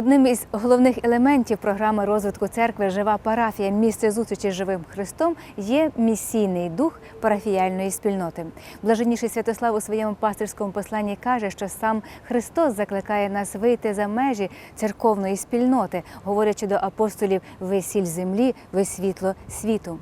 Одним із головних елементів програми розвитку церкви Жива парафія місце зустрічі з живим Христом є місійний дух парафіяльної спільноти. Блаженніший Святослав у своєму пастирському посланні каже, що сам Христос закликає нас вийти за межі церковної спільноти, говорячи до апостолів ви сіль землі, ви світло світу.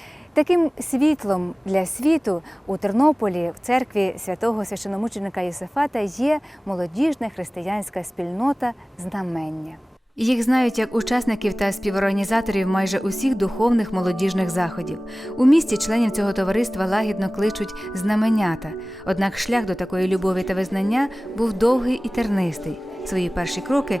Таким світлом для світу у Тернополі в церкві святого священомученика Єсифата є молодіжна християнська спільнота знамення. Їх знають як учасників та співорганізаторів майже усіх духовних молодіжних заходів. У місті членів цього товариства лагідно кличуть знаменята. Однак шлях до такої любові та визнання був довгий і тернистий. Свої перші кроки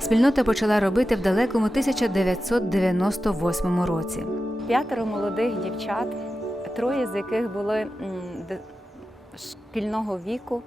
спільнота почала робити в далекому 1998 році. П'ятеро молодих дівчат, троє з яких були шкільного віку,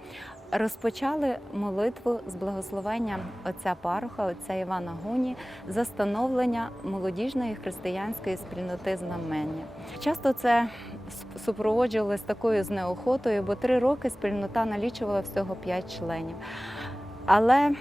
розпочали молитву з благословення отця Паруха, отця Івана Гуні, за становлення молодіжної християнської спільноти знамення. Часто це с- супроводжувалось такою з неохотою, бо три роки спільнота налічувала всього п'ять членів. Але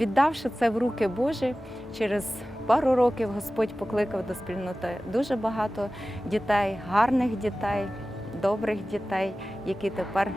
віддавши це в руки Божі, через пару років Господь покликав до спільноти дуже багато дітей, гарних дітей, добрих дітей, які тепер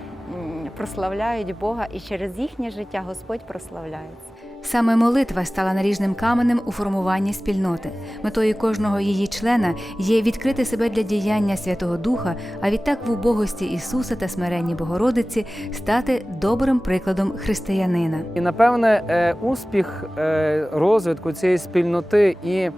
прославляють Бога, і через їхнє життя Господь прославляється. Саме молитва стала наріжним каменем у формуванні спільноти. Метою кожного її члена є відкрити себе для діяння Святого Духа, а відтак в убогості Ісуса та смиренні Богородиці стати добрим прикладом християнина. І напевне е, успіх е, розвитку цієї спільноти і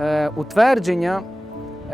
е, утвердження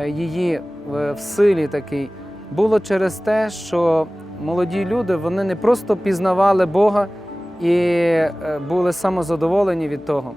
її в силі такий було через те, що молоді люди вони не просто пізнавали Бога і е, були самозадоволені від того,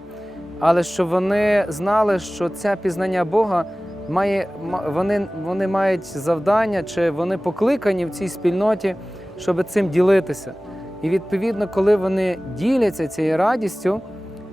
але що вони знали, що це пізнання Бога має вони, вони мають завдання чи вони покликані в цій спільноті, щоб цим ділитися. І відповідно, коли вони діляться цією радістю,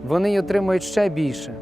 вони й отримують ще більше.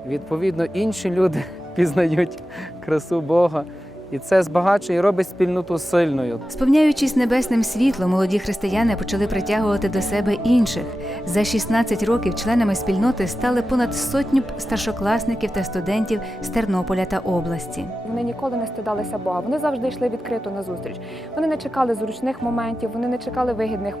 Відповідно, інші люди пізнають красу Бога. І це збагачує і робить спільноту сильною. Сповняючись небесним світлом, молоді християни почали притягувати до себе інших. За 16 років членами спільноти стали понад сотню старшокласників та студентів з Тернополя та області. Вони ніколи не стидалися Бога. Вони завжди йшли відкрито на зустріч. Вони не чекали зручних моментів, вони не чекали вигідних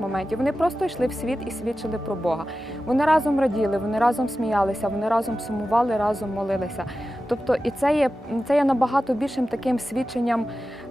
моментів. Вони просто йшли в світ і свідчили про Бога. Вони разом раділи, вони разом сміялися, вони разом сумували, разом молилися. Тобто, і це є це є набагато більшим таким свідченням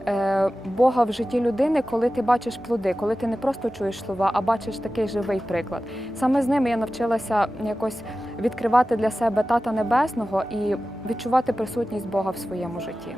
е, Бога в житті людини, коли ти бачиш плоди, коли ти не просто чуєш слова, а бачиш такий живий приклад. Саме з ними я навчилася якось відкривати для себе тата небесного і відчувати присутність Бога в своєму житті.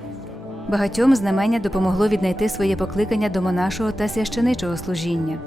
Багатьом знамення допомогло віднайти своє покликання до монашого та священичого служіння.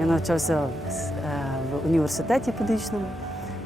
Я навчався в е, в університеті педагогічному,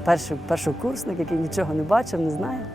перший першокурсник, який нічого не бачив, не знає.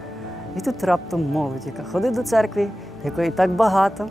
І тут раптом молодь, яка ходить до церкви, якої так багато,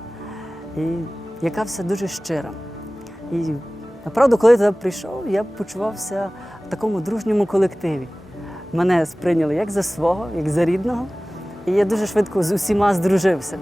і яка вся дуже щира. І направду, коли я туди прийшов, я почувався в такому дружньому колективі. Мене сприйняли як за свого, як за рідного, і я дуже швидко з усіма здружився.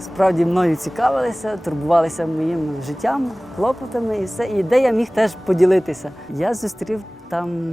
Справді мною цікавилися, турбувалися моїм життям, клопотами і все. І де я міг теж поділитися. Я зустрів там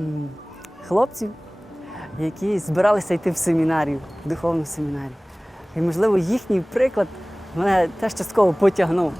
хлопців, які збиралися йти в семінарію, в духовну семінарію. І, можливо, їхній приклад мене теж частково потягнув.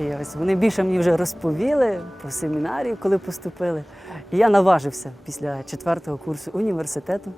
І ось вони більше мені вже розповіли про семінарію, коли поступили. І я наважився після четвертого курсу університету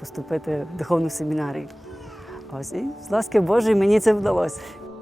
поступити в духовну семінарію. Ось і з ласки Божої мені це вдалося.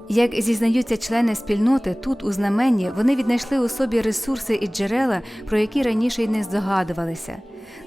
Як зізнаються члени спільноти, тут у знаменні вони віднайшли у собі ресурси і джерела, про які раніше й не здогадувалися.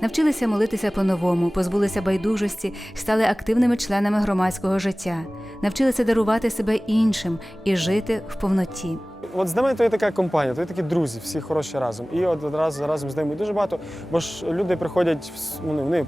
Навчилися молитися по-новому, позбулися байдужості, стали активними членами громадського життя, навчилися дарувати себе іншим і жити в повноті. От з нами то є така компанія, то є такі друзі, всі хороші разом. І от одразу разом з ними дуже багато, бо ж люди приходять, в вони, вони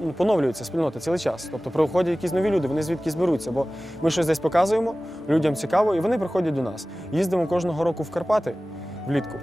ну, поновлюються спільноти цілий час. Тобто приходять якісь нові люди, вони звідки зберуться, бо ми щось десь показуємо, людям цікаво, і вони приходять до нас. Їздимо кожного року в Карпати влітку.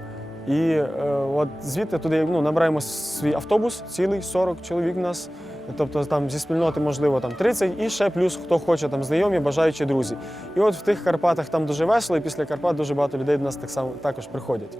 І е, от звідти туди ну, набираємо свій автобус, цілий 40 чоловік в нас. Тобто там зі спільноти, можливо, там 30, і ще плюс хто хоче, там знайомі, бажаючі друзі. І от в тих Карпатах там дуже весело, і після Карпат дуже багато людей до нас так само також приходять.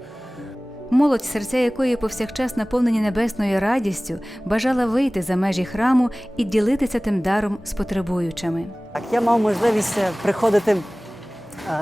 молодь, серця якої повсякчас наповнені небесною радістю, бажала вийти за межі храму і ділитися тим даром з потребуючими. Так, я мав можливість е, приходити е,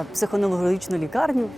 в психоневрологічну лікарню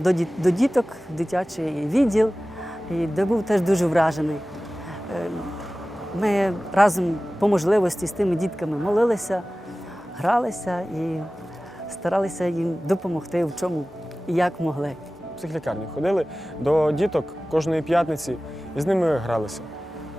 до, діт- до діток, дитячий відділ, і був теж дуже вражений. Е, Ми разом по можливості з тими дітками молилися, гралися і старалися їм допомогти в чому і як могли. В психлікарню ходили до діток кожної п'ятниці і з ними гралися.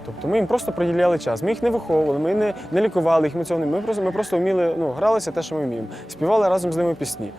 Тобто ми їм просто приділяли час. Ми їх не виховували, ми не, не лікували їх, ми цього не ми просто, ми просто вміли, ну, гралися те, що ми вміємо. Співали разом з ними пісні.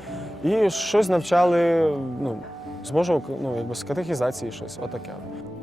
І щось навчали ну, з Божого ну, якби, з катехізації, щось отаке.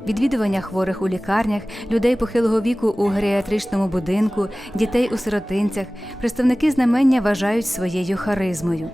Відвідування хворих у лікарнях, людей похилого віку у геріатричному будинку, дітей у сиротинцях, представники знамення вважають своєю харизмою.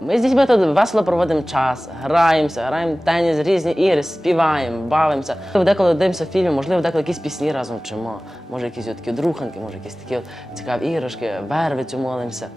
Ми з дітьми тут весело проводимо час, граємося, граємо теніс, різні ігри, співаємо, бавимося. Деколи дивимося фільми, можливо, деколи якісь пісні разом вчимо. Може, якісь от такі друханки, може, якісь такі от цікаві іграшки, вервицю молимося.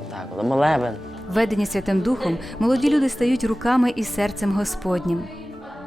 Отак, от, молебен. Введені Святим Духом, молоді люди стають руками і серцем Господнім,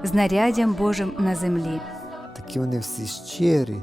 знаряддям Божим на землі. такі вони всі щирі,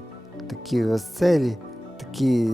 такі веселі, такі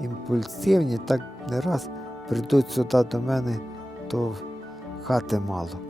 імпульсивні, так не раз прийдуть сюди до мене, то хати мало.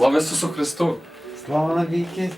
Слава Ісусу Христу! Слава навіки!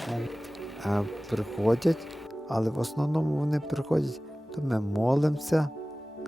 Приходять, але в основному вони приходять, то ми молимося,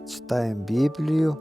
читаємо Біблію,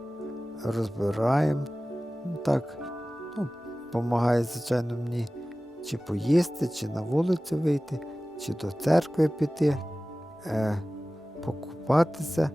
розбираємо. Ну, так, ну, допомагає, звичайно, мені чи поїсти, чи на вулицю вийти, чи до церкви піти, е, покупатися.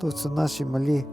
То це наші малі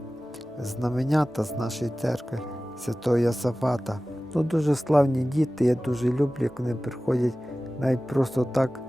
знаменята з нашої церкви Святого Йосафата. Ну, дуже славні діти, я дуже люблю, як вони приходять навіть просто так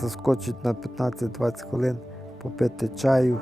заскочать на 15-20 хвилин попити чаю.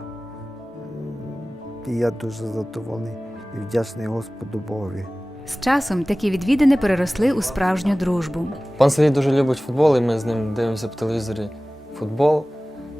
І я дуже задоволений і вдячний Господу Богові. З часом такі відвідини переросли у справжню дружбу. Пан Сергій дуже любить футбол, і ми з ним дивимося по телевізорі футбол.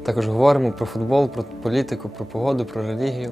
Також говоримо про футбол, про політику, про погоду, про релігію.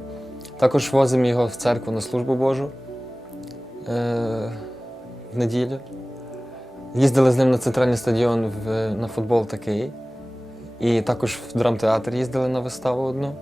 Також возимо його в церкву на службу Божу е- неділю. Їздили з ним на центральний стадіон в, на футбол такий. І також в драмтеатр їздили на виставу одну.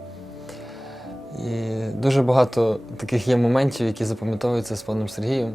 І дуже багато таких є моментів, які запам'ятовуються з паном Сергієм,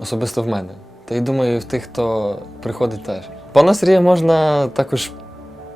особисто в мене. Та й думаю, в тих, хто приходить теж. Пана Сергія можна також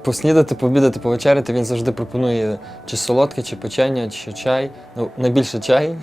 поснідати, пообідати, повечеряти. Він завжди пропонує чи солодке, чи печення, чи чай. Ну, найбільше чай.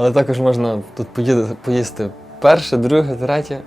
Але також можна тут поїсти перше, друге, третє.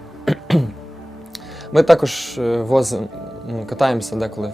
Ми також е, возимо, ну, катаємося деколи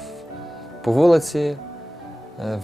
по вулиці, е,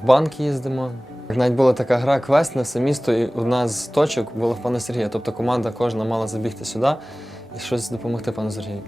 в банк їздимо. Навіть була така гра квест на все місто, і одна з точок була в пана Сергія. Тобто команда кожна мала забігти сюди і щось допомогти пану Сергію.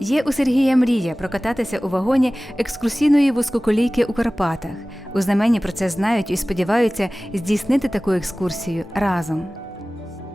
Є у Сергія мрія прокататися у вагоні екскурсійної вузькоколійки у Карпатах. У знамені про це знають і сподіваються здійснити таку екскурсію разом.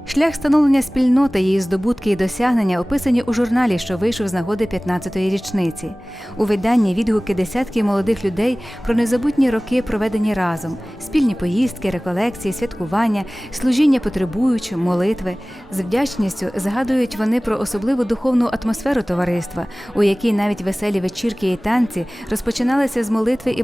Шлях становлення спільноти, її здобутки і досягнення описані у журналі, що вийшов з нагоди 15-ї річниці. У виданні відгуки десятків молодих людей про незабутні роки, проведені разом, спільні поїздки, реколекції, святкування, служіння потребуючим, молитви. З вдячністю згадують вони про особливу духовну атмосферу товариства, у якій навіть веселі вечірки і танці розпочиналися з молитви і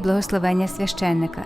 благословення священника.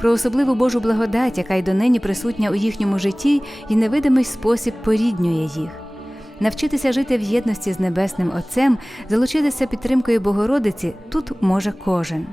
Про особливу Божу благодать, яка й донині присутня у їхньому житті, і невидимий спосіб поріднює їх. Навчитися жити в єдності з Небесним Отцем, залучитися підтримкою Богородиці тут може кожен.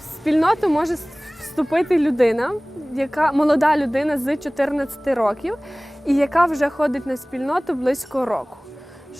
В спільноту може вступити людина, яка молода людина з 14 років, і яка вже ходить на спільноту близько року.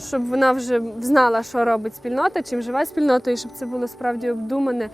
Щоб вона вже знала, що робить спільнота, чим живе спільнота, і щоб це було справді обдумане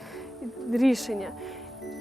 рішення.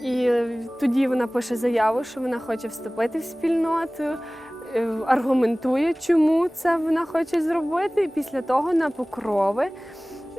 І тоді вона пише заяву, що вона хоче вступити в спільноту, е, аргументує, чому це вона хоче зробити. І після того на покрови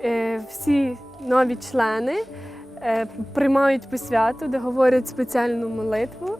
е, всі нові члени е, приймають посвяту, де говорять спеціальну молитву.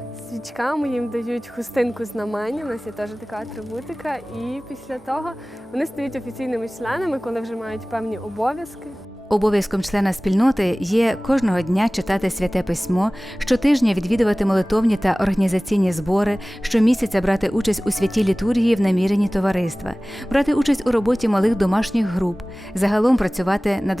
Свічками їм дають хустинку знамення, у нас є теж така атрибутика. І після того вони стають офіційними членами, коли вже мають певні обов'язки. Обов'язком члена спільноти є кожного дня читати святе письмо, щотижня відвідувати молитовні та організаційні збори, щомісяця брати участь у святій літургії в наміренні товариства, брати участь у роботі малих домашніх груп, загалом працювати над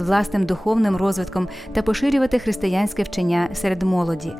власним духовним розвитком та поширювати християнське вчення серед молоді.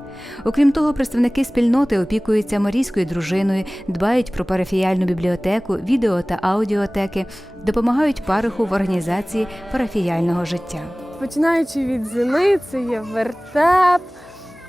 Окрім того, представники спільноти опікуються марійською дружиною, дбають про парафіяльну бібліотеку, відео та аудіотеки, допомагають пароху в організації парафіяльного життя. Починаючи від зими, це є вертеп,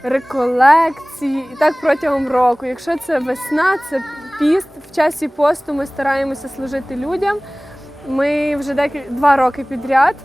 реколекції, і так протягом року. Якщо це весна, це піст. В часі посту ми стараємося служити людям. Ми вже декіль... два роки підряд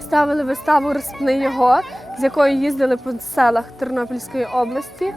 ставили виставу Розпни його, з якою їздили по селах Тернопільської області.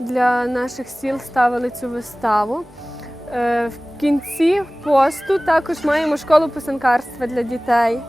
Для наших сіл ставили цю виставу. Е, В кінці посту також маємо школу писанкарства для дітей.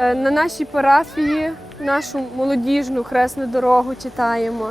Е, На нашій парафії нашу молодіжну хресну дорогу читаємо.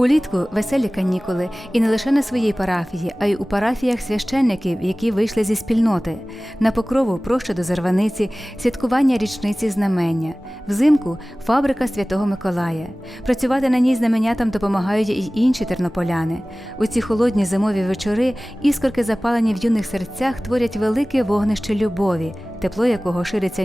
Улітку веселі канікули і не лише на своїй парафії, а й у парафіях священників, які вийшли зі спільноти. На покрову проща до Зарваниці, святкування річниці знамення. Взимку фабрика Святого Миколая. Працювати на ній знаменятам допомагають і інші тернополяни. У ці холодні зимові вечори іскорки, запалені в юних серцях, творять велике вогнище любові, тепло якого шириться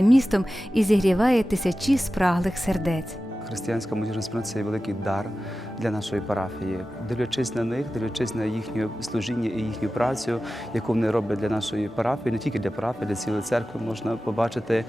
містом і зігріває тисячі спраглих сердець. Християнська молодіжна це великий дар для нашої парафії. Дивлячись на них, дивлячись на їхнє служіння і їхню працю, яку вони роблять для нашої парафії, не тільки для парафії, для цілої церкви, можна побачити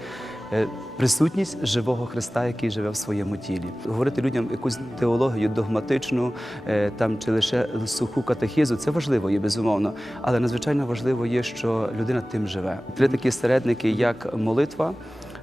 е, присутність живого Христа, який живе в своєму тілі. Говорити людям якусь теологію догматичну е, там чи лише суху катехізу, це важливо є безумовно, але надзвичайно важливо є, що людина тим живе. Три такі середники, як молитва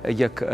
як, е,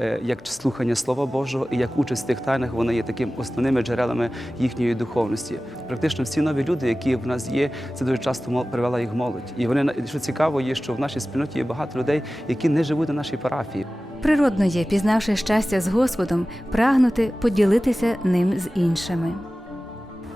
е, як слухання Слова Божого і як участь в тих тайнах, вони є такими основними джерелами їхньої духовності. Практично всі нові люди, які в нас є, це дуже часто привела їх молодь. І вони на- що цікаво, є, що в нашій спільноті є багато людей, які не живуть на нашій парафії. Природно є, пізнавши щастя з Господом, прагнути поділитися ним з іншими.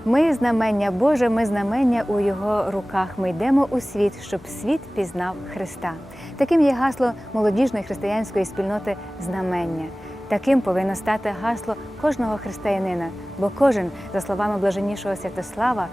Ми знамення Боже, ми знамення у його руках. Ми йдемо у світ, щоб світ пізнав Христа. Таким є гасло молодіжної християнської спільноти знамення. Таким повинно стати гасло кожного християнина, бо кожен, за словами блаженнішого Святослава,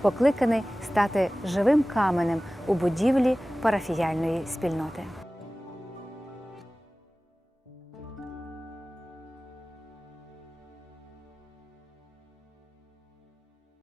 покликаний стати живим каменем у будівлі парафіяльної спільноти.